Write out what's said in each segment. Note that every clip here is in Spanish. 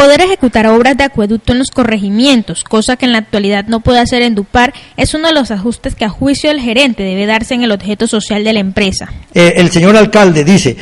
Poder ejecutar obras de acueducto en los corregimientos, cosa que en la actualidad no puede hacer Endupar, es uno de los ajustes que a juicio del gerente debe darse en el objeto social de la empresa. Eh, el señor alcalde dice,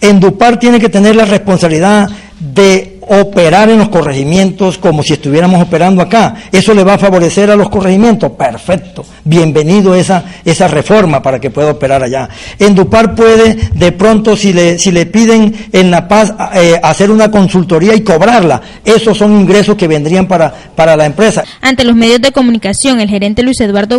Endupar tiene que tener la responsabilidad de operar en los corregimientos como si estuviéramos operando acá. Eso le va a favorecer a los corregimientos. Perfecto. Bienvenido esa, esa reforma para que pueda operar allá. Endupar puede, de pronto, si le, si le piden en La Paz eh, hacer una consultoría y cobrarla, esos son ingresos que vendrían para, para la empresa. Ante los medios de comunicación, el gerente Luis Eduardo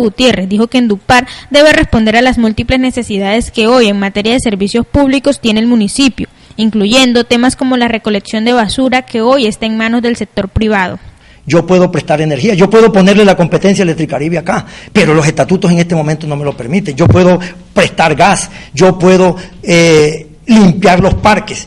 Gutiérrez dijo que Endupar debe responder a las múltiples necesidades que hoy en materia de servicios públicos tiene el municipio incluyendo temas como la recolección de basura que hoy está en manos del sector privado. Yo puedo prestar energía, yo puedo ponerle la competencia Electricaribe acá, pero los estatutos en este momento no me lo permiten. Yo puedo prestar gas, yo puedo eh, limpiar los parques.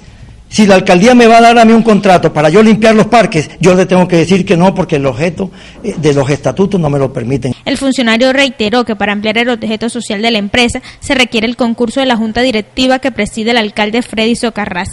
Si la alcaldía me va a dar a mí un contrato para yo limpiar los parques, yo le tengo que decir que no porque el objeto eh, de los estatutos no me lo permiten. El funcionario reiteró que para ampliar el objeto social de la empresa se requiere el concurso de la junta directiva que preside el alcalde Freddy Socarrás.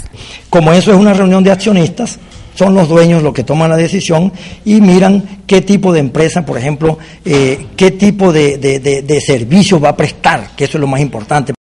Como eso es una reunión de accionistas, son los dueños los que toman la decisión y miran qué tipo de empresa, por ejemplo, eh, qué tipo de, de, de servicio va a prestar, que eso es lo más importante.